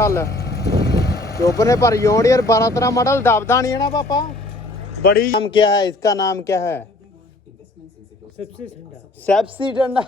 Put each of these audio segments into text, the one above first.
ਚੱਲ ਚੋਪਨੇ ਪਰ ਯੋੜ ਯਾਰ 12 13 ਮਾਡਲ ਦਬਦਾ ਨਹੀਂ ਹੈ ਨਾ ਪਾਪਾ ਬੜੀ ਨਾਮ ਕੀ ਹੈ इसका नाम क्या है सेप्सी डंडा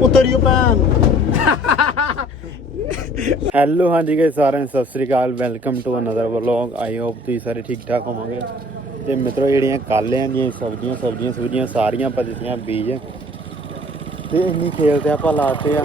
ਉਤਰਿਓ ਪੈਨ ਹੈਲੋ ਹਾਂਜੀ ਗਾਇਸ ਸਾਰਿਆਂ ਨੂੰ ਸਤਿ ਸ੍ਰੀ ਅਕਾਲ welcome to another vlog I hope ਤੁਸੀਂ ਸਾਰੇ ਠੀਕ ਠਾਕ ਹੋਵੋਗੇ ਤੇ ਮਿੱਤਰੋ ਜਿਹੜੀਆਂ ਕਾਲਿਆਂ ਦੀਆਂ ਸਬਜ਼ੀਆਂ ਸਬਜ਼ੀਆਂ ਸਬਜ਼ੀਆਂ ਸਾਰੀਆਂ ਆਪਾਂ ਦਿੱਤੀਆਂ ਬੀਜ ਤੇ ਇੰਨੀ ਖੇਲ ਤੇ ਆਪਾਂ ਲਾਤੇ ਆ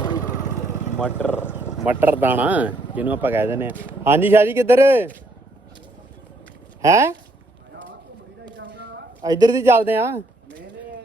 ਮਟਰ ਮਟਰ ਦਾਣਾ, ਜਿਹਨੂੰ ਆਪਾਂ ਕਹਿ ਦਿੰਦੇ ਆ। ਹਾਂਜੀ ਸ਼ਾਹ ਕਿੱਧਰ? ਹੈ? ਇੱਧਰ ਦੀ ਚੱਲਦੇ ਆ।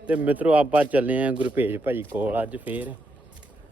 ਤੇ ਮਿੱਤਰੋ, ਆਪਾਂ ਚੱਲੇ ਆ ਗੁਰਭੇਜ ਭਾਈ ਕੋਲ ਅੱਜ ਫੇਰ।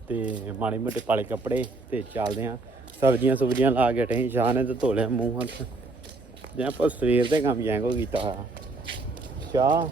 ਤੇ ਮਾੜੇ ਮੋਟੇ ਪਾਲੇ ਕੱਪੜੇ ਤੇ ਚੱਲਦੇ ਆ। ਸਬਜ਼ੀਆਂ ਸੁਬਜ਼ੀਆਂ ਲਾ ਕੇ ਟਹੀਂ ਸ਼ਾਹ ਨੇ ਤੇ ਧੋ ਲਿਆ ਮੂੰਹ ਹੱਥ। ਜੇ ਆਪਾਂ ਸਵੇਰ ਦੇ ਕੰਮ ਜਾਂਗੋ ਕੀਤਾ ਹੋਇਆ। ਸ਼ਾਹ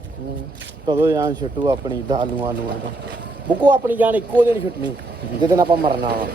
ਕਦੋਂ ਜਾਂ ਛੱਟੂ ਆਪਣੀ ਦਾਲੂ ਆਲੂਆਂ ਦਾ ਬੁੱਕੋ ਆਪਣੀ ਜਾਨ, ਇੱਕੋ ਦਿਨ ਛੁੱਟਣੀ। ਜਿੱਦਣ ਦਿਨ ਆਪਾਂ ਮਰਨਾ ਵਾ।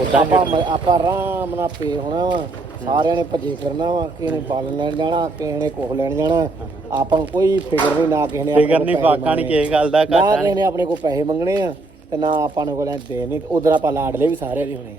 ਉਦਾਂ ਆਪਾਂ ਮ- ਆਪਾਂ ਆਰਾਮ ਨਾਲ ਪੇ ਹੋਣਾ ਵਾ। ਸਾਰਿਆਂ ਨੇ ਭੱਜੇ ਫਿਰਨਾ ਵਾ। ਕਿਸੇ ਨੇ ਬਾਲਣ ਲੈਣ ਜਾਣਾ ਕਿਸੇ ਨੇ ਕੋਹ ਲੈਣ ਜਾਣਾ। ਆਪਾਂ ਨੂੰ ਕੋਈ ਫਿਕਰ ਨਹੀਂ ਨਾ ਕਿਸੇ ਨੇ ਆਪਣੇ ਫਿਕਰ ਕੋਲ ਨਹੀਂ ਪੈਸੇ ਫਾਕਾ ਨਹੀਂ ਮੰਗਣੇ। ਕਿਸੇ ਗੱਲ ਦਾ ਨਾ ਘਾਟਾ ਕਿਸੇ ਨਹੀਂ। ਨੇ ਆਪਣੇ ਕੋਲ ਪੈਸੇ ਮੰਗਣੇ ਆ ਤੇ ਨਾ ਆਪਾਂ ਨੂੰ ਕੋਲ ਦੇ ਨਹੀਂ। ਉਧਰ ਆਪਾਂ ਲਾਡਲੇ ਵੀ ਸਾਰਿਆਂ ਦੇ ਹੋਣੇ ਆ।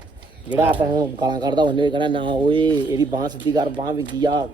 ਜਿਹੜਾ ਆਪਾਂ ਹੁਣ ਗਾਲਾਂ ਕੱਢਦਾ ਉਹਨੇ ਵੀ ਕਹਿਣਾ ਨਾ ਓਏ ਇਹਦੀ ਬਾਹ ਸਿੱਧੀ ਕਰ ਬਾਹ ਵਿੰਗੀ ਆ।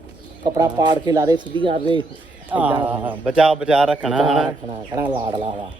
ਕਪੜਾ ਪਾੜ ਕੇ ਲਾ ਦੇ ਸਿੱਧੀ ਕਰ ਦੇ ਹਾਂ ਬਚਾ ਬਚਾ ਰੱਖਣਾ ਹਨਾ। ਰੱਖਣਾ ਕਹਿਣਾ ਲਾਡਲਾ ਵਾ।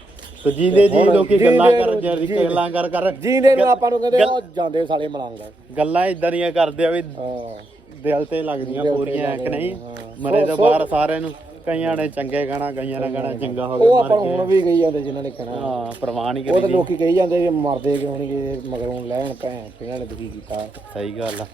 ਤੇ ਜੀਂਦੇ ਜੀ ਲੋਕੀ ਗੱਲਾਂ ਕਰ ਜੀਂਦੇ- ਗੱਲਾਂ ਕਰ ਕਰ। ਜੀਂਦੇ ਨੂੰ ਆਪਾਂ ਨੂੰ ਕਹਿੰਦੇ ਉਹ ਜਾਂਦੇ ਸਾਲੇ ਮਲਾਂਗਾ। ਗੱਲਾਂ ਇਦਾਂ ਦੀਆਂ ਕਰਦੇ ਆ ਵੀ ਹਾਂ। ਦਿਲ ਤੇ ਲੱਗਦੀਆਂ ਪੂਰੀਆਂ ਲੱਗਦੀਆਂ, ਨਹੀਂ? ਹਾਂ। ਮਰੇ ਤੋਂ ਸੋ- ਬਾਹਰ ਸਾਰਿਆਂ ਨੂੰ ਕਈਆਂ ਨੇ ਚੰਗੇ ਕਹਿਣਾ ਕਈਆਂ ਨੇ ਕਹਿਣਾ ਚੰਗਾ ਹੋ ਗਿਆ ਉਹ ਆਪਾਂ ਹੁਣ ਵੀ ਕਹੀ ਜਾਂਦੇ ਜਿਨ੍ਹਾਂ ਨੇ ਕਹਿਣਾ। ਹਾਂ ਪ੍ਰਵਾਹ ਨਹੀਂ ਉਹ ਤਾਂ ਕਰੀਦੀ। ਲੋਕੀ ਕਹੀ ਜਾਂਦੇ ਵੀ ਮਰਦੇ ਕਿਉਂ ਨਹੀਂ ਗਏ ਮਗਰੋਂ ਲੈਣ ਭੈਣ ਇਹਨਾਂ ਨੇ ਦੁਖੀ ਕੀਤਾ। ਸਹੀ ਗੱਲ ਆ।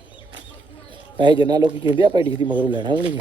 ਪੈਸੇ ਜਿੰਨਾ ਲੋਕੀ ਕਹਿੰਦੇ ਆ ਪੈੜੀ ਦੀ ਮਗਰੋਂ ਲੈਣਾ ਨਹੀਂ।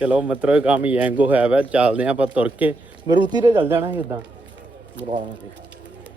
ਚਲੋ ਮਤਲਬ ਕੰਮ ਯੈਂਗੋ ਹੋਇਆ ਵਾ ਚੱਲਦੇ ਆਪਾਂ ਤੁਰ ਕੇ। ਮਰੂਤੀ ਤੇ ਚੱਲ ਜਾਣਾ ਸੀ ਉਦਾਂ ਸੀ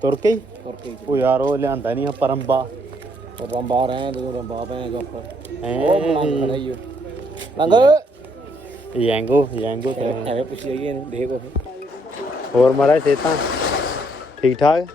ਤੁਰ ਕੇ ਹੀ? ਤੁਰ ਕੇ ਉਹ ਯਾਰ ਉਹ ਲਿਆਂਦਾ ਨਹੀਂ ਆ ਪਰੰਬਾ। ਉਹ ਰੰਬਾ ਰਹਿਣ ਤੇ ਰੰਬਾ ਗੱਪ ਹੈਂ। ਉਹ ਮਲੰਗ ਖੜਾ ਹੀ ਉਹ। ਯੈਂਗੋ ਯੈਂਗੋ ਤੇ ਐਵੇਂ ਪੁੱਛੀ ਜਾਈਏ ਇਹਨੂੰ ਦੇ ਕੋ ਹੋਰ ਮਾਰਾ ਸੇਤਾਂ ਠੀਕ ਠਾਕ?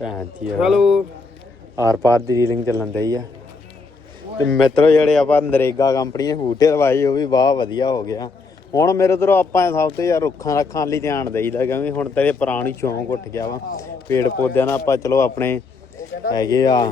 ਭੈਣ ਜੀ ਹੈਲੋ। ਆਰ ਪਾਰ ਦੀ ਰੀਲਿੰਗ ਚੱਲਣ ਦਈ ਆ। ਤੇ ਮਿੱਤਰੋ ਜਿਹੜੇ ਆਪਾਂ ਨਰੇਗਾ ਕੰਪਨੀ ਦੇ ਬੂਟੇ ਲਵਾਏ ਉਹ ਵੀ ਵਾਹ ਵਧੀਆ ਹੋ ਗਿਆ। ਹੁਣ ਮੇਰੇ ਤਰ੍ਹਾਂ ਆਪਾਂ ਸਭ ਤੋਂ ਯਾਰ ਰੁੱਖਾਂ ਰੱਖਾਂ ਲਈ ਧਿਆਨ ਦੇਈਦਾ ਕਿਉਂਕਿ ਹੁਣ ਤੇਰੇ ਪੁਰਾਣੀ ਸ਼ੌਂਕ ਉੱਠ ਗਿਆ ਵਾ ਪੇੜ ਪੌਦਿਆਂ ਨਾਲ ਆਪਾਂ ਚਲੋ ਆਪਣੇ ਹੈਗੇ ਆ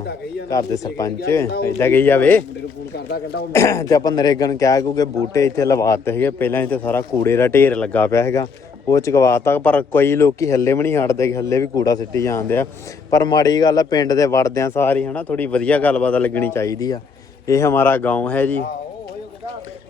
ਘਰ ਦੇ ਸਰਪੰਚ ਏਦਾਂ ਕਹੀ ਜਾਵੇ ਮੈਨੂੰ ਫੋਨ ਕਰਦਾ ਕਹਿੰਦਾ ਉਹ ਤੇ ਆਪਾਂ ਨਰੇਗਾ ਨੂੰ ਕਿਹਾ ਕਿਉਂਕਿ ਬੂਟੇ ਇੱਥੇ ਲਵਾਤੇ ਸੀਗੇ ਪਹਿਲਾਂ ਇੱਥੇ ਸਾਰਾ ਕੂੜੇ ਦਾ ਢੇਰ ਲੱਗਾ ਪਿਆ ਹੈਗਾ ਉਹ ਚਕਵਾਤਾ ਪਰ ਕੋਈ ਲੋਕੀ ਹੱਲੇ ਵੀ ਨਹੀਂ ਹਟਦੇ ਹੱਲੇ ਵੀ ਕੂੜਾ ਸਿੱਟੀ ਜਾਂਦੇ ਆ ਪਰ ਮਾੜੀ ਗੱਲ ਆ ਪਿੰਡ ਦੇ ਵੜਦਿਆਂ ਸਾਰੀ ਹਨਾ ਥੋੜੀ ਵਧੀਆ ਗੱਲਬਾਤ ਲੱਗਣੀ ਚਾਹੀਦੀ ਆ ਇਹ ਹਮਾਰਾ گاؤں ਹੈ ਜੀ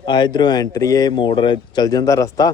ਆ ਇਧਰੋਂ ਐਂਟਰੀ ਹੈ ਮੋੜ ਚੱਲ ਜਾਂਦਾ ਰਸਤਾ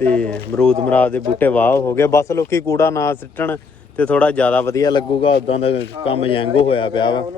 ਤੇ ਅਮਰੂਦ ਮਰਾਦ ਦੇ ਬੂਟੇ ਵਾਹ ਹੋ ਗਏ। ਬਸ ਲੋਕੀ ਕੂੜਾ ਨਾ ਸਿੱਟਣ ਤੇ ਥੋੜਾ ਜ਼ਿਆਦਾ ਵਧੀਆ ਲੱਗੂਗਾ ਉਦਾਂ ਦਾ ਕੰਮ ਜੈਂਗੋ ਹੋਇਆ ਪਿਆ ਵਾ।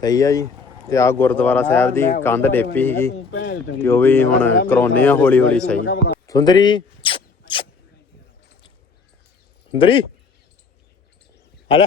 ਸਹੀ ਆ ਜੀ। ਤੇ ਆ ਗੁਰਦੁਆਰਾ ਸਾਹਿਬ ਦੀ ਕੰਧ ਡੇਪੀ ਸੀਗੀ ਤੇ ਉਹ ਵੀ ਹੁਣ ਕਰਾਉਨੇ ਆ ਹੌਲੀ ਹੌਲੀ ਸਹੀ। ਸੁੰਦਰੀ। ਸੁੰਦਰੀ। ਆ ਲੈ।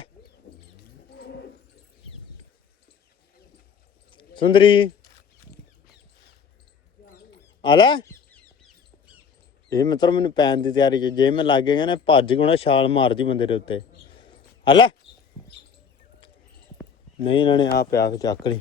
ਸੁੰਦਰੀ। ਆ ਲੈ। ਇਹ ਮਿੱਤਰ ਮੈਨੂੰ ਪੈਣ ਦੀ ਤਿਆਰੀ ਚ, ਜੇ ਮੈਂ ਲੱਗ ਗਿਆ ਨਾ, ਭੱਜ ਗੁਣਾ ਛਾਲ ਮਾਰਦੀ ਬੰਦੇ ਦੇ ਉੱਤੇ। ਆ ਲੈ। ਨਹੀਂ, ਇਹਨਾਂ ਨੇ ਆ ਪਿਆ ਕੇ ਚੱਕ ਲਈ।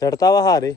ਸੜਤਾ ਵਾ ਹਾਰੇ।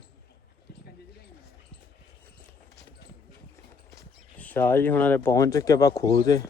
ਸ਼ਾਹ ਜੀ ਹੁਣਾਂ ਨੇ ਪਹੁੰਚ ਚੁੱਕੇ ਬਾ ਖੂਹ ਤੇ।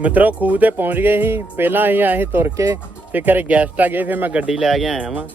ਮਿੱਤਰੋ, ਖੂਹ ਤੇ ਪਹੁੰਚ ਗਏ ਸੀ। ਪਹਿਲਾਂ ਅਸੀਂ ਆਏ ਸੀ ਤੁਰ ਕੇ। ਤੇ ਘਰੇ ਗੈਸਟ ਆ ਗਏ ਫਿਰ ਮੈਂ ਗੱਡੀ ਲੈ ਕੇ ਆਇਆ ਵਾਂ।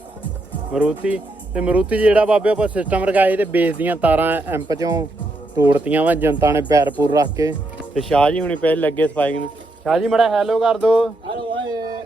ਮਰੂਤੀ ਤੇ ਮਰੂਤੀ ਜਿਹੜਾ ਬਾਬੇ ਆਪਾਂ ਸਿਸਟਮ ਰਖਾਏ ਤੇ ਬੇਸ ਦੀਆਂ ਤਾਰਾਂ ਐਂਪ ਚੋਂ ਤੋੜਤੀਆਂ ਵਾ ਜਨਤਾ ਨੇ ਪੈਰ ਪੂਰ ਰੱਖ ਕੇ। ਤੇ ਸ਼ਾਹ ਜੀ ਹੁਣੇ ਪਹਿਲੇ ਲੱਗੇ ਸਫ਼ਾਈ ਨੂੰ ਸ਼ਾਹ ਜੀ ਮੜਾ ਹੈਲੋ ਕਰ ਦੋ। ਹਲੋ ਆਏ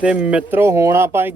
ਤੇ ਮਿੱਤਰੋ ਹੁਣ ਆਪਾਂ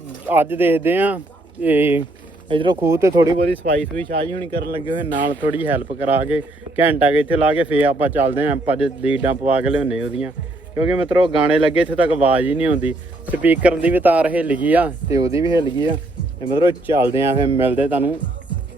ਅੱਜ ਦੇਖਦੇ ਆਂ ਇਹ ਇਧਰੋਂ ਖੂਹ ਤੇ ਥੋੜੀ ਬਹੁਤੀ ਸਫ਼ਾਈ ਸ਼ਾਹ ਜੀ ਹੁਣੀ ਕਰਨ ਲੱਗੇ ਹੋਏ ਨਾਲ ਥੋੜੀ ਹੈਲਪ ਕਰਾ ਕੇ ਘੰਟਾ ਕੇ ਇੱਥੇ ਲਾ ਕੇ ਫੇਰ ਆਪਾਂ ਚੱਲਦੇ ਆਂ ਆਪਾਂ ਜੇ ਲੀਡਾਂ ਪਵਾ ਕੇ ਲਿਆਉਨੇ ਉਹਦੀਆਂ। ਕਿਉਂਕਿ ਮਿੱਤਰੋ ਗਾਣੇ ਲੱਗੇ ਇੱਥੇ ਤੱਕ ਆਵਾਜ਼ ਹੀ ਨਹੀਂ ਆਉਂਦੀ ਸਪੀਕਰ ਦੀ ਵੀ ਤਾਰ ਹਿੱਲ ਗਈ ਆ ਤੇ ਉਹਦੀ ਵੀ ਹਿੱਲ ਗਈ ਆ ਤੇ ਮਿੱਤਰੋ ਚੱਲਦੇ ਆਂ ਫੇਰ ਮਿਲਦੇ ਤੁਹਾਨੂੰ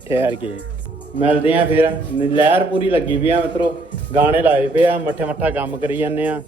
ਠਹਿਰ ਕੇ ਮਿਲਦੇ ਆਂ ਫਿਰ ਲਹਿਰ ਪੂਰੀ ਲੱਗੀ ਵੀ ਆ ਮਿੱਤਰੋ ਗਾਣੇ ਲਾਏ ਪਏ ਆ ਮੱਠੇ ਮੱਠਾ ਕੰਮ ਕਰੀ ਜਾਂਦੇ ਆ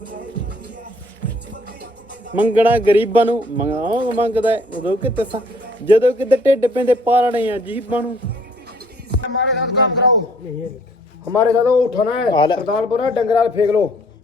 ਮੰਗਣਾ ਗਰੀਬਾਂ ਨੂੰ ਮੰਗਣਾ ਮੰਗਦਾ ਹੈ ਉਦੋਂ ਕਿਤੇ ਸਾ ਜਦੋਂ ਕਿਤੇ ਢਿੱਡ ਪੈਂਦੇ ਪਾਲਣੇ ਆ ਜੀਬਾਂ ਨੂੰ हमारे साथ काम कराओ हमारे साथ वो उठाना है हाल- सरदारपुरा डंगराल फेंक लो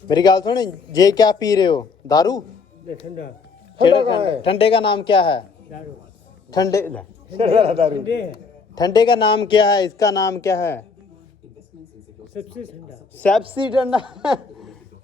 मेरी गाल सुन ये क्या पी रहे हो दारू ठंडा केड़ा कहाँ है? ठंडे का नाम क्या है ठंडे ले, दारू ठंडे का नाम क्या है इसका नाम क्या है ਸੈਪਸੀ ਠੰਡਾ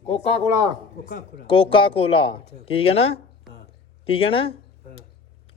ਕੋਕਾ ਕੋਲਾ ਕੋਕਾ ਕੋਲਾ ਕੀ ਕਹਿਣਾ ਕੀ ਕਹਿਣਾ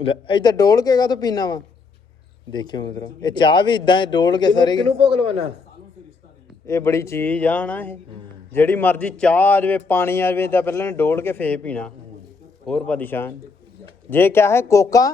ਲੈ, ਏਦਾਂ ਡੋਲ ਕੇ ਕਾ ਤੂੰ ਪੀਣਾ ਵਾ ਦੇਖਿਓ ਮਿੱਤਰੋ ਇਹ ਚਾਹ ਵੀ ਇਦਾਂ ਡੋਲ ਕੇ ਸਾਰੇ ਕਿਨੂੰ ਭੋਗ ਲਵਾਣਾ ਇਹ ਬੜੀ ਚੀਜ਼ ਆ ਨਾ ਇਹ ਜਿਹੜੀ ਮਰਜ਼ੀ ਚਾਹ ਆ ਜਾਵੇ ਪਾਣੀ ਆ ਜਾਵੇ ਤਾਂ ਪਹਿਲਾਂ ਡੋਲ ਕੇ ਫੇਰ ਪੀਣਾ। ਹੋਰ ਪਰੇਸ਼ਾਨ ਜੇ ਕਿਆ ਹੈ ਕੋਕਾ?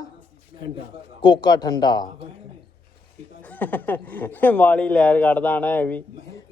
ਠੰਡਾ। ਕੋਕਾ ਠੰਡਾ। ਮਾਲੀ ਲਹਿਰ ਕੱਢਦਾ ਨਾ ਇਹ ਵੀ।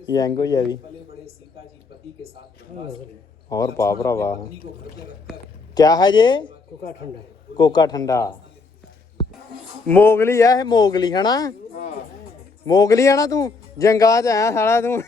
ਯੰਗ ਹੋ ਜਾਵੀ ਹੋਰ ਪਾ ਭਰਾਵਾ। ਕਿਆ ਹੈ ਜੇ? ਕੋਕਾ ਠੰਡਾ। ਕੋਕਾ ਠੰਡਾ। ਮੋਗਲੀ ਆ ਇਹ ਮੋਗਲੀ ਹਨਾ? ਮੋਗਲੀ ਆ ਨਾ ਤੂੰ? ਜੰਗਾ ਚ ਆਇਆ ਸਾਲਾ ਤੂੰ।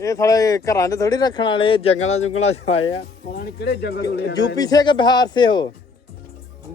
ਇਹ ਸਾਲੇ ਘਰਾਂ ਦੇ ਥੋੜੀ ਰੱਖਣ ਵਾਲੇ ਜੰਗਲਾਂ ਜੁੰਗਲਾਂ ਚ ਆਏ ਆ। ਪਤਾ ਨਹੀਂ ਕਿਹੜੇ ਜੰਗਲ ਤੋਂ ਲਿਆ ਯੂਪੀ ਸੇ ਕੇ ਬਿਹਾਰ ਸੇ ਹੋ?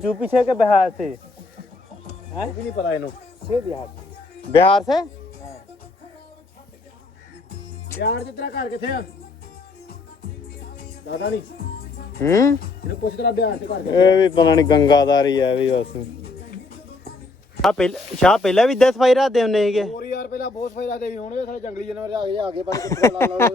ਯੂਪੀ ਸੇ ਕੇ ਬਿਹਾਰ ਸੇ? ਹੈ? ਨਹੀਂ ਪਤਾ ਇਹਨੂੰ। ਸੇ ਬਿਹਾਰ ਬਿਹਾਰ ਸੇ? ਯਾਰ ਜਿੱਤਰਾ ਘਰ ਕਿੱਥੇ ਆ? ਦਾਦਾ ਨਹੀਂ ਹੂੰ? ਇਹਨੂੰ ਪੁੱਛ ਤੇਰਾ ਬਿਹਾਰ ਤੇ ਘਰ ਕਿੱਥੇ ਇਹ ਵੀ ਪਤਾ ਨਹੀਂ ਗੰਗਾਦਾਰੀ ਆ ਵੀ ਬਸ। ਪਹਿਲਾਂ ਸ਼ਾਹ ਪਹਿਲਾਂ ਵੀ ਇਦਾਂ ਸਫ਼ਾਈ ਰੱਖਦੇ ਹੁੰਦੇ ਸੀਗੇ? ਹੋਰ ਯਾਰ ਪਹਿਲਾਂ ਬਹੁਤ ਸਫ਼ਾਈ ਰੱਖਦੇ ਸੀ ਹੁਣ ਸਾਰੇ ਜੰਗਲੀ ਜਾਨਵਰ ਆ ਗਏ ਆ ਕੇ ਬਸ ਕਿੱਥੇ ਲਾ ਲਾ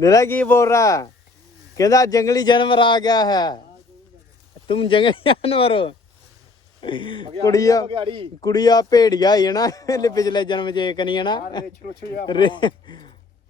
ਦੇਦਾ ਕੀ ਬੋਲ ਰਹਾ? ਕਹਿੰਦਾ ਜੰਗਲੀ ਜਾਨਵਰ ਆ ਗਿਆ ਹੈ। ਤੁਮ ਜੰਗਲੀ ਜਾਨਵਰ ਹੋ। ਕੁੜੀਆ ਕੁੜੀਆ ਭੇੜੀਆ ਹੀ ਨਾ ਪਿਛਲੇ ਜਨਮ ਜੇ ਕਨੀ ਹੈ ਨਾ।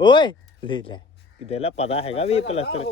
ਓਏ ਲੈ ਲੈ ਕਿਦੇ ਲਾ ਪਤਾ ਹੈਗਾ ਵੀ ਇਹ ਪਲਸਤਰ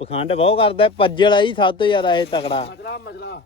ਪਖੰਡ ਬਹੁ ਕਰਦਾ ਪੱਜਲ ਆਈ ਸਭ ਤੋਂ ਜ਼ਿਆਦਾ ਇਹ ਤਕੜਾ। ਮਜਲਾ ਮਜਲਾ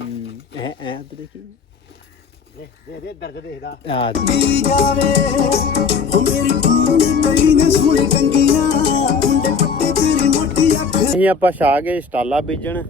ਹੂੰ। ਐ ਐ ਉੱਧਰ ਦੇਖੀ। ਦੇ ਦੇ ਦੇ ਦਰਦ ਦੇਖਦਾ। ਆ ਪੀ ਜਾਵੇ ਉਹ ਮੇਰੀ ਕਈ ਨੇ ਸੋਹਣੇ ਕੰਗੀਆਂ ਮੁੰਡੇ ਪੱਟੇ ਤੇਰੀ ਮੋਟੀ ਅੱਖ। ਅਸੀਂ ਆਪਾਂ ਛਾ ਕੇ ਸਟਾਲਾ ਬੀਜਣ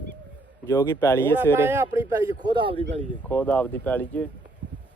ਜੋ ਕਿ ਪੈਲੀ ਹੈ ਸਵੇਰੇ। ਆਪਾਂ ਆਪਣੀ ਪੈਲੀ ਚ ਖੁਦ ਆਪਦੀ ਪੈਲੀ ਚ। ਖੁਦ ਆਪਦੀ ਪੈਲੀ 'ਚ।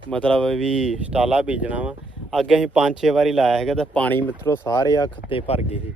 ਮਤਲਬ ਵੀ ਸਟਾਲਾ ਬੀਜਣਾ ਵਾ। ਅੱਗੇ ਅਸੀਂ ਪੰਜ ਛੇ ਵਾਰੀ ਲਾਇਆ ਹੈਗਾ ਤਾਂ ਪਾਣੀ ਮਿੱਤਰੋ ਸਾਰੇ ਆ ਖੱਤੇ ਭਰ ਗਏ ਸੀ।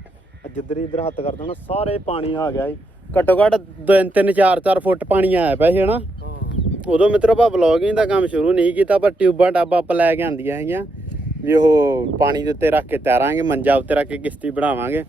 ਜਿੱਧਰ ਇੱਧਰ ਹੱਥ ਕਰਦਾ ਨਾ ਸਾਰੇ ਪਾਣੀ ਆ ਗਿਆ ਸੀ। ਘੱਟੋ ਘੱਟ 3 4 4 ਫੁੱਟ ਪਾਣੀ ਆਇਆ ਪਿਆ ਸੀ ਹਨਾ? ਉਦੋਂ ਮਿੱਤਰੋ ਆਪਾਂ ਵਲੌਗਿੰਗ ਦਾ ਕੰਮ ਸ਼ੁਰੂ ਨਹੀਂ ਕੀਤਾ ਪਰ ਟਿਊਬਾਂ ਟਾਬਾਂ ਆਪਾਂ ਲੈ ਕੇ ਆਂਦੀਆਂ ਹੈਗੀਆਂ ਵੀ ਉਹ ਪਾਣੀ ਦੇ ਉੱਤੇ ਰੱਖ ਕੇ ਤੈਰਾਂਗੇ ਮੰਜਾ ਉੱਤੇ ਰੱਖ ਕੇ ਕਿਸ਼ਤੀ ਬਣਾਵਾਂਗੇ।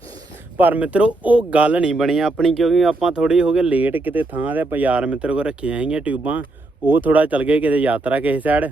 ਪਰ ਮਿੱਤਰੋ ਉਹ ਗੱਲ ਨਹੀਂ ਬਣੀ ਆਪਣੀ ਕਿਉਂਕਿ ਆਪਾਂ ਥੋੜੀ ਹੋ ਗਏ ਲੇਟ ਕਿਤੇ ਥਾਂ ਤੇ ਆਪਾਂ ਯਾਰ ਮਿੱਤਰ ਕੋ ਰੱਖੀਆਂ ਹੈਗੀਆਂ ਟਿਊਬਾਂ ਉਹ ਥੋੜਾ ਚੱਲ ਗਏ ਕਿਤੇ ਯਾਤਰਾ ਕਿਸੇ ਸਾਈਡ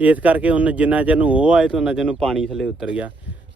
ਇਸ ਕਰਕੇ ਉਹਨਾਂ ਜਿੰਨਾ ਚਿਰ ਨੂੰ ਉਹ ਆਏ ਤੇ ਉਹਨਾਂ ਚਿਰ ਨੂੰ ਪਾਣੀ ਥੱਲੇ ਉਤਰ ਗਿਆ।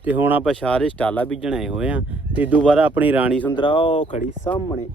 ਤੇ ਹੁਣ ਆਪਾਂ ਸਾਰੇ ਸਟਾਲਾ ਬੀਜਣ ਆਏ ਹੋਏ ਆ। ਤੇ ਬਾਅਦ ਆਪਣੀ ਰਾਣੀ ਸੁੰਦਰਾ ਉਹ ਖੜੀ ਸਾਹਮਣੇ।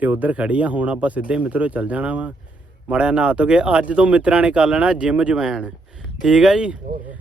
ਤੇ ਉਧਰ ਖੜੀ ਆ ਹੁਣ ਆਪਾਂ ਸਿੱਧੇ ਮਿੱਤਰੋ ਚੱਲ ਜਾਣਾ ਵਾ। ਮੜਿਆ ਨਹਾ ਧੋ ਕੇ ਅੱਜ ਤੋਂ ਮਿੱਤਰਾਂ ਨੇ ਕਰ ਲੈਣਾ ਜਿਮ ਜਵੈਣ ਠੀਕ ਆ ਜੀ?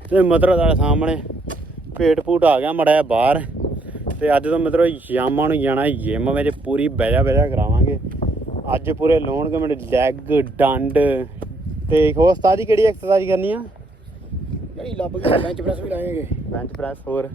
ਤੇ ਮਿੱਤਰੋ ਤੁਹਾਡੇ ਸਾਹਮਣੇ ਪੇਟ ਪੂਟ ਆ ਗਿਆ ਮੜਿਆ ਬਾਹਰ। ਤੇ ਅੱਜ ਤੋਂ ਮਿੱਤਰੋ ਸ਼ਾਮਾਂ ਨੂੰ ਜਾਣਾ ਜਿਮ ਵਿੱਚ ਪੂਰੀ ਬਹਿਜਾ ਬਹਿਜਾ ਕਰਾਵਾਂਗੇ। ਅੱਜ ਪੂਰੇ ਲਾਉਣਗੇ ਮੇਰੇ ਲੈਗ ਡੰਡ। ਤੇ ਹੋਰ ਉਸਤਾਦ ਜੀ ਕਿਹੜੀ ਐਕਸਰਸਾਈਜ਼ ਕਰਨੀ ਆ? ਜਿਹੜੀ ਲੱਭ ਗਈ ਬੈਂਚ ਪ੍ਰੈਸ ਵੀ ਲਾਏਗੇ। ਬੈਂਚ ਪ੍ਰੈਸ ਹੋਰ।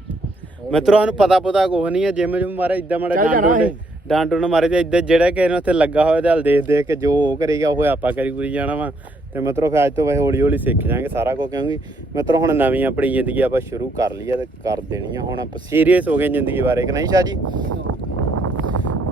ਮਿੱਤਰੋ ਨੂੰ ਪਤਾ ਪਤਾ ਕੁਛ ਨਹੀਂ ਹੈ ਜਿਮ ਜੁਮ ਮਾਰੇ ਇਦਾਂ ਜਾਣਾ ਡਾਂਡੂ ਅਸੀਂ। ਡਾਂਡੂ ਮਾਰੇ ਤੇ ਇਦਾਂ ਜਿਹੜਾ ਕਿ ਇਹਨੂੰ ਉੱਥੇ ਲੱਗਾ ਹੋਇਆ ਤੇ ਹਲ ਦੇਖ ਦੇਖ ਕੇ ਜੋ ਉਹ ਕਰੇਗਾ, ਉਹ ਆਪਾਂ ਕਰੀ ਪੂਰੀ ਜਾਣਾ ਵਾ। ਤੇ ਮਿੱਤਰੋ, ਫਿਰ ਅੱਜ ਤੋਂ ਵੈਸੇ ਹੌਲੀ ਹੌਲੀ ਸਿੱਖ ਜਾਾਂਗੇ ਸਾਰਾ ਕੁਝ ਕਿਉਂਕਿ ਮਿੱਤਰੋ, ਹੁਣ ਨਵੀਂ ਆਪਣੀ ਜ਼ਿੰਦਗੀ ਆਪਾਂ ਸ਼ੁਰੂ ਕਰ ਲਈ ਆ ਤੇ ਕਰ ਦੇਣੀ ਆ। ਹੁਣ ਆਪਾਂ ਸੀਰੀਅਸ ਹੋ ਗਏ ਜ਼ਿੰਦਗੀ ਬਾਰੇ, ਕਿ ਨਹੀਂ ਸ਼ਾਹ ਜੀ?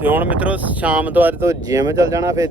ਤੇ ਹੁਣ ਮਿੱਤਰੋ, ਸ਼ਾਮ ਤੋਂ ਅੱਜ ਤੋਂ ਜਿਮ ਚੱਲ ਜਾਣਾ ਫਿਰ।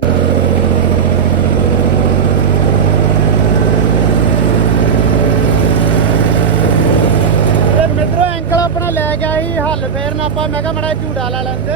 ਤੇ ਮਿੱਤਰੋ ਐਂਕਲ ਆਪਣਾ ਲੈ ਗਿਆ ਸੀ ਹੱਲ ਫੇਰਨ, ਆਪਾਂ ਮੈਂ ਕਿਹਾ ਮੜਾ ਝੂੜਾ ਲੈ ਲੈਂਦੇ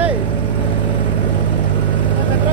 ਤੇ ਮਿੱਤਰੋ ਕੰਮ ਹੋਇਆ ਵਾ ਜੀ ਐਂਕੋ ਜੌਨ ਡੀਅਰ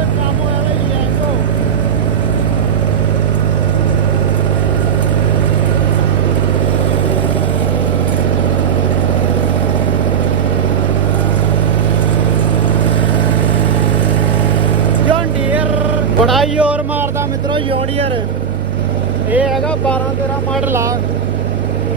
ਬੜਾ ਹੀ ਹੋਰ ਮਾਰਦਾ ਮਿੱਤਰੋ ਜੌਂਡੀਅਰ। ਇਹ ਹੈਗਾ 12 13 ਮਾਡਲ ਆ।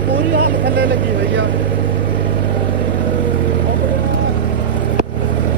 ਪੂਰੀ ਹਾਲ ਥੱਲੇ ਲੱਗੀ ਹੋਈ ਆ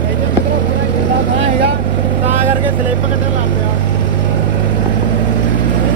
ਇਹਦੇ ਮਿੱਤਰੋ ਥੋੜਾ ਗਿੱਲਾ ਥਾਂ ਹੈਗਾ ਤਾਂ ਸਲਿੱਪ ਕੱਢਣ ਲੱਗ ਪਿਆ।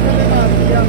ਥੱਲੇ ਮਾਰਦੀ ਆ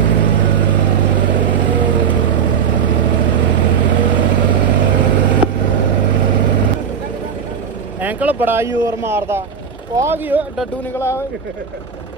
ਐਂਕਲ ਬੜਾ ਜ਼ੋਰ ਮਾਰਦਾ। ਉਹ ਆ ਕੀ ਡੱਡੂ ਨਿਕਲਾ ਓਏ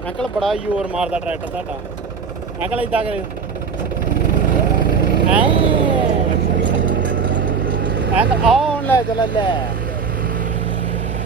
ਐਂਕਲ ਬੜਾ ਜ਼ੋਰ ਮਾਰਦਾ ਟਰੈਕਟਰ ਤੁਹਾਡਾ। ਅੰਕਲ ਇਦਾਂ ਕਰੇ ਐ। ਐਂਕਲ ਆਉਣ ਲੈ ਚੱਲ ਲੈ।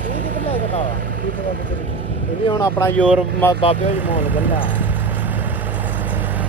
ਇਹ ਕਿੱਥੇ ਲੈ ਕੇ ਇਹ ਵੀ ਹੁਣ ਆਪਣਾ ਜ਼ੋਰ ਬਾਬੇ ਹੋਈ ਮੋਲ ਗੱਲਾ।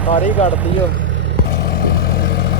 ਸਾਰੀ ਕੱਢਦੀ ਓ।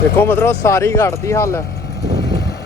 ਦੇਖੋ ਮਤਲਬ ਸਾਰੀ ਕੱਢਦੀ ਹੱਲ।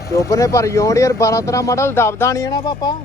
ਤੇ ਉਪਰਨੇ ਪਰ ਯੋੜ ਯਾਰ 12 13 ਮਾਡਲ ਦਬਦਾ ਨਹੀਂ ਹੈ ਨਾ ਪਾਪਾ।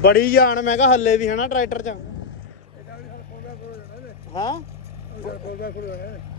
ਬੜੀ ਜਾਨ ਮੈਂ ਕਿਹਾ ਹੱਲੇ ਵੀ ਹੈ ਨਾ ਟਰੈਕਟਰ 'ਚ। ਹਾਂ?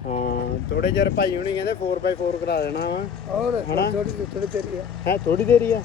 ਹਾਂ ਥੋੜੇ ਚਿਰ ਭਾਈ ਹੁਣੀ ਕਹਿੰਦੇ 4x4 ਕਰਾ ਦੇਣਾ ਵਾ। ਹੋਰ? ਥੋੜੀ ਥੋੜੀ ਤੇਰੀ ਆ। ਹੈ ਥੋੜੀ ਦੇਰੀ ਆ।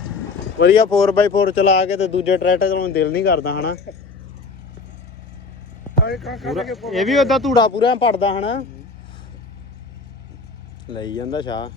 ਵਧੀਆ 4x4 ਚਲਾ ਕੇ ਤੇ ਦੂਜੇ ਟਰੈਕਟਰ ਚਲਾਉਣ ਨੂੰ ਦਿਲ ਨਹੀਂ ਕਰਦਾ ਹਨਾ। ਪੂਰਾ- ਇਹ ਵੀ ਉਦਾਂ ਧੂੜਾ ਪੂਰਾ ਪੜਦਾ ਹਨਾ। ਲਈ ਜਾਂਦਾ ਸ਼ਾ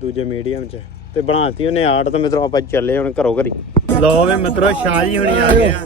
ਦੂਜੇ ਮੀਡੀਅਮ ਚ ਤੇ ਬਣਾਤੀ ਉਹਨੇ ਆਰਟ ਤੇ ਮਿੱਤਰੋ ਆਪਾਂ ਚੱਲੇ ਹੁਣ ਘਰੋਂ ਘਰੀ। ਲੋ ਵੇ ਮਿੱਤਰੋ ਸ਼ਾਹ ਜੀ ਹੁਣੀ ਆ ਗਏ ਆ।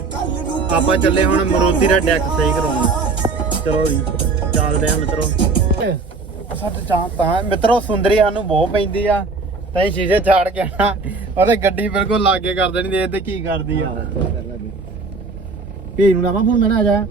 ਆਪਾਂ ਚੱਲੇ ਹੁਣ ਮਰੂਤੀ ਦਾ ਡੈਕ ਸਹੀ ਕਰਾਉਣ। ਚਲੋ ਜੀ ਚੱਲਦੇ ਆ ਮਿੱਤਰੋ। ਸੱਤ ਚਾਹ ਤਾਂ ਮਿੱਤਰੋ ਸੁੰਦਰੀ ਸਾਨੂੰ ਬਹੁਤ ਪੈਂਦੀ ਆ। ਤੈਂ ਸ਼ੀਸ਼ੇ ਛਾੜ ਕੇ ਆਣਾ ਉਹਦੇ ਗੱਡੀ ਬਿਲਕੁਲ ਲਾਗੇ ਕਰ ਦੇਣੀ ਦੇ ਤੇ ਕੀ ਕਰਦੀ ਆ। ਭੀ ਨੂੰ ਲਾਵਾਂ ਫੋਨ ਮੈਂ ਨਾ ਆ ਜਾ।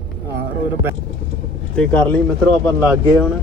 ਤੇ ਕਰ ਲਈ ਮਿੱਤਰੋ ਆਪਾਂ ਲਾਗੇ ਹੁਣ।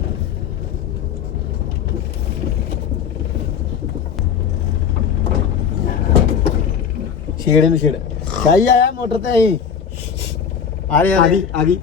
ਛੇੜੇ ਨੂੰ ਛੇੜ। ਸ਼ਾਈ ਆਇਆ ਮੋਟਰ ਤੇ ਆਈ ਆ ਰਹੀ ਆ ਗਈ ਆ ਗਈ।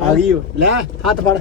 ਆ ਗਈ ਉਹ। ਲੈ ਹੱਥ ਫੜ।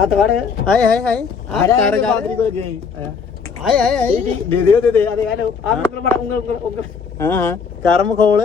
ਹੱਥ ਫੜ। ਹਾਏ ਹਾਏ ਹਾਏ ਆ ਕਰ ਬਾਦਰੀ ਕੋਲ ਗਈ। ਹਾਏ ਹਾਏ ਹਾਏ ਦੇ ਦੇ ਦੇ ਦੇ। ਆ ਦੇ ਆ ਲੋ ਆ ਉਂਗਲ ਉਂਗਲ ਉਂਗਲ। ਹਾਂ ਹਾਂ। ਕਰਮ ਖੋਲ।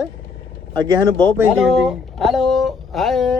ਅੱਗੇ ਸਾਨੂੰ ਬਹੁਤ ਪੈਂਦੀ ਹੈਲੋ ਹੁੰਦੀ ਹੈਲੋ ਹਾਏ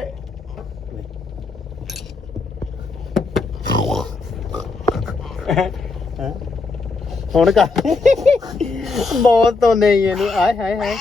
ਹੈਂ? ਹੁਣ ਕਰ ਬਹੁਤ ਤੋਂ ਨਹੀਂ ਇਹਨੂੰ ਆਏ ਹਾਏ ਹਾਏ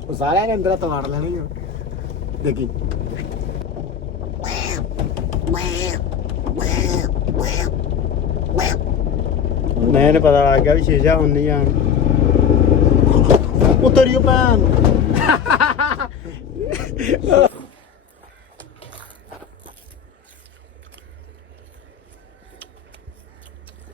ਉਹ ਸਾਰਿਆਂ ਨੇ ਅੰਦਰ ਤਵਾੜ ਲੈਣੀ ਆ ਦੇਖੀ ਮੈਨੂੰ ਪਤਾ ਲੱਗ ਗਿਆ ਵੀ ਸ਼ੀਸ਼ਾ ਹੁਣ ਨਹੀਂ ਉਤਰਿਓ ਭੈਣ।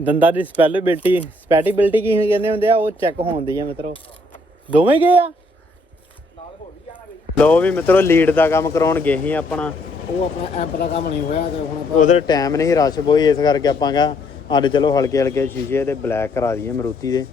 ਦੰਦਾਂ ਦੀ ਸਪੈਲੇਬਿਲਟੀ ਸਪੈਟੀਬਿਲਟੀ ਕੀ ਕਹਿੰਦੇ ਹੁੰਦੇ ਆ, ਉਹ ਚੈੱਕ ਹੋਉਂਦੀ ਆ ਮਿੱਤਰੋ। ਦੋਵੇਂ ਗਏ ਆ? ਲੋ ਵੀ ਮਿੱਤਰੋ ਲੀਡ ਦਾ ਕੰਮ ਕਰਾਉਣ ਗਏ ਸੀ ਆਪਣਾ। ਉਹ ਆਪਣਾ ਐਂਪ ਦਾ ਕੰਮ ਨਹੀਂ ਹੋਇਆ ਤੇ ਹੁਣ ਆਪਾਂ ਉਧਰ ਟਾਈਮ ਨਹੀਂ ਰਸ਼ ਬੋਈ ਇਸ ਕਰਕੇ ਆਪਾਂ ਕਹਾ ਅੱਜ ਚਲੋ ਹਲਕੇ ਹਲਕੇ ਸ਼ੀਸ਼ੇ ਤੇ ਬਲੈਕ ਕਰਾ ਦਈਏ ਮਰੂਤੀ ਦੇ।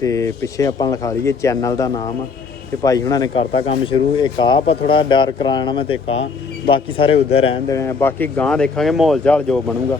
ਤੇ ਪਿੱਛੇ ਆਪਾਂ ਲਿਖਾ ਦਈਏ ਚੈਨਲ ਦਾ ਨਾਮ। ਤੇ ਭਾਈ ਹੁਣਾਂ ਨੇ ਕਰਤਾ ਕੰਮ ਸ਼ੁਰੂ। ਇੱਕ ਆਹ ਆਪਾਂ ਥੋੜਾ ਡਾਰਕ ਕਰਾਣਾ ਮੈਂ ਤੇ ਕਾ ਬਾਕੀ ਸਾਰੇ ਉਧਰ ਰਹਿਣ ਦੇਣੇ ਆ। ਬਾਕੀ ਗਾਂ ਦੇਖਾਂਗੇ ਮਾਹੌਲ ਚਾਲ ਜੋ ਬਣੂਗਾ।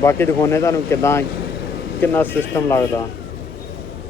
ਬਾਕੀ ਦਿਖਾਉਨੇ ਤੁਹਾਨੂੰ ਕਿਦਾਂ ਕਿੰਨਾ ਸਿਸਟਮ ਲੱਗਦਾ।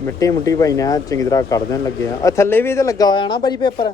ਮਿੱਟੀ ਮੁੱਟੀ ਭਾਈ ਨੇ ਚੰਗੀ ਤਰ੍ਹਾਂ ਕੱਢ ਦੇਣ ਲੱਗੇ ਆ। ਆ ਥੱਲੇ ਵੀ ਇਹਦੇ ਲੱਗਾ ਹੋਇਆ ਨਾ ਭਾਜੀ ਪੇਪਰ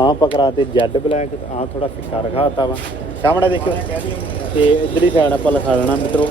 ਆਹ ਪਕੜਾ ਤੇ ਜੈਡ ਬਲੈਕ, ਆਹ ਥੋੜਾ ਫਿੱਕਾ ਰਖਾਤਾ ਵਾ। ਸਾਹਮਣੇ ਦੇਖਿਓ, ਤੇ ਇਧਰਲੀ ਸਾਈਡ ਆਪਾਂ ਲਿਖਾ ਦੇਣਾ ਮਿੱਤਰੋ,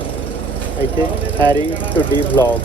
ਇੱਥੇ ਹੈਰੀ ਟੁੱਡੀ ਵਲੌਗ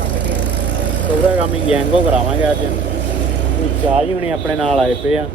ਉਹਦਾ ਕੰਮ ਯੈਂਗੋ ਕਰਾਵਾਂਗੇ ਅੱਜ। ਇਹ ਚਾਹ ਜੀ ਹੁਣੀ ਆਪਣੇ ਨਾਲ ਆਏ ਪਏ ਆ,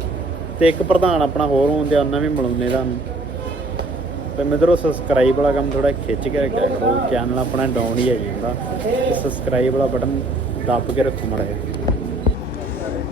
ਤੇ ਇੱਕ ਪ੍ਰਧਾਨ ਆਪਣਾ ਹੋਰ ਹੁੰਦੇ ਆ ਉਹਨਾਂ ਵੀ ਮਿਲਾਉਂਦੇ ਤੁਹਾਨੂੰ। ਤੇ ਮਿੱਤਰੋ ਸਬਸਕ੍ਰਾਈਬ ਵਾਲਾ ਕੰਮ ਥੋੜਾ ਖਿੱਚ ਕੇ ਰੱਖਿਆ ਕਰੋ ਚੈਨਲ ਆਪਣਾ ਡਾਊਨ ਹੀ ਹੈ ਜੀ ਉਹਦਾ ਸਬਸਕ੍ਰਾਈਬ ਵਾਲਾ ਬਟਨ ਦੱਬ ਕੇ ਰੱਖੋ ਮੜਾ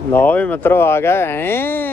ਲਓ ਵੀ ਮਿੱਤਰੋ, ਆ ਗਿਆ ਐ।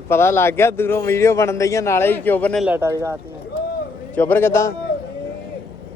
ਪਤਾ ਲੱਗ ਗਿਆ ਦੂਰੋਂ ਵੀਡੀਓ ਬਣਨ ਦਈਆਂ ਨਾਲੇ ਹੀ ਚੋਬਰ ਨੇ ਲਾਟਾ ਦਿਖਾਤੀਆਂ ਚੋਬਰ ਕਿਦਾਂ?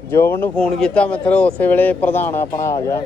ਜੋਬਨ ਨੂੰ ਫੋਨ ਕੀਤਾ ਮਿੱਤਰੋ ਉਸੇ ਵੇਲੇ ਪ੍ਰਧਾਨ ਆਪਣਾ ਆ ਗਿਆ।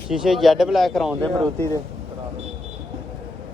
ਸ਼ੀਸ਼ੇ ਜੈਡ ਬਲੈਕ ਕਰਾਉਂਦੇ ਮਰੂਤੀ ਦੇ।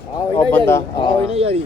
ਉਹ ਬੰਦਾ, ਆਹ ਹੋਈ ਨਾ ਯਾਰੀ।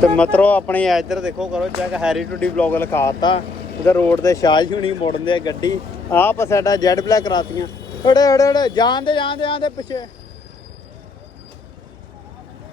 ਤੇ ਮਤਰੋ ਆਪਣੀ ਇੱਧਰ ਦੇਖੋ ਕਰੋ ਚੈੱਕ ਹੈਰੀ ਟੂਡੀ ਬਲੌਗ ਲਿਖਾਤਾ। ਉਹਦਾ ਰੋਡ ਤੇ ਸ਼ਾਜ ਹੁਣੀ ਮੋੜਨ ਦੇ ਗੱਡੀ। ਆਹ ਪਾ ਸਾਡਾ ਜੈਡ ਬਲੈਕ ਕਰਾਤੀਆਂ। ਓੜੇ ਓੜੇ ਓੜੇ ਜਾਂਦੇ ਜਾਂਦੇ ਜਾਂਦੇ ਪਿੱਛੇ।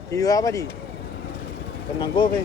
ਕੀ ਹੋਇਆ ਭਾਜੀ? ਤੇ ਨੰਗੋ ਫੇ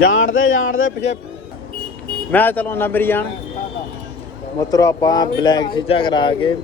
ਜਾਣਦੇ ਜਾਣਦੇ ਪਿੱਛੇ। ਮੈਂ ਚਲਾਉਣਾ ਮੇਰੀ ਜਾਨ। ਮਤਰੋ ਆਪਾਂ ਬਲੈਕ ਚੀਜ਼ਾਂ ਕਰਾ ਕੇ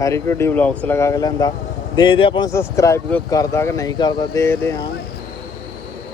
ਹੈਰੀ ਟੂਡੀ ਵਲੌਗਸ ਲਗਾ ਕੇ ਲੈਂਦਾ ਦੇ ਦੇ ਆਪਾਂ ਨੂੰ ਸਬਸਕ੍ਰਾਈਬ ਜੋ ਕਰਦਾ ਕਿ ਨਹੀਂ ਕਰਦਾ ਦੇਖਦੇ ਹਾਂ।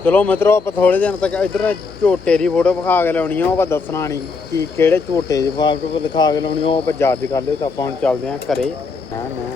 ਚਲੋ ਮਿੱਤਰੋ ਆਪਾਂ ਥੋੜੇ ਦਿਨ ਤੱਕ ਇਧਰ ਝੋਟੇ ਦੀ ਫੋਟੋ ਵਿਖਾ ਕੇ ਲਾਉਣੀ ਆ ਉਹ ਆਪਾਂ ਦੱਸਣਾ ਨਹੀਂ ਕਿ ਕਿਹੜੇ ਝੋਟੇ ਦੀ ਫੋਟੋ ਵਿਖਾ ਕੇ ਲਾਉਣੀ ਆ, ਉਹ ਆਪਾਂ ਜੱਜ ਕਰ ਲਿਓ ਤਾਂ ਆਪਾਂ ਹੁਣ ਚੱਲਦੇ ਆਂ ਘਰੇ। ਨਾ ਨਾ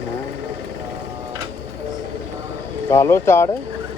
ਕਰ ਲਓ ਸਟਾਰਟ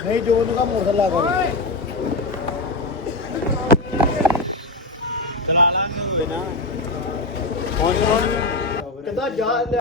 ਨਹੀਂ ਜੋ ਨੂੰ ਕਾ ਮੋਟਰ ਲਾ ਕਰ ਚਲਾ ਲਾ ਬਿਨਾ। ਹੁਣ ਕਿੱਦਾਂ ਜਾ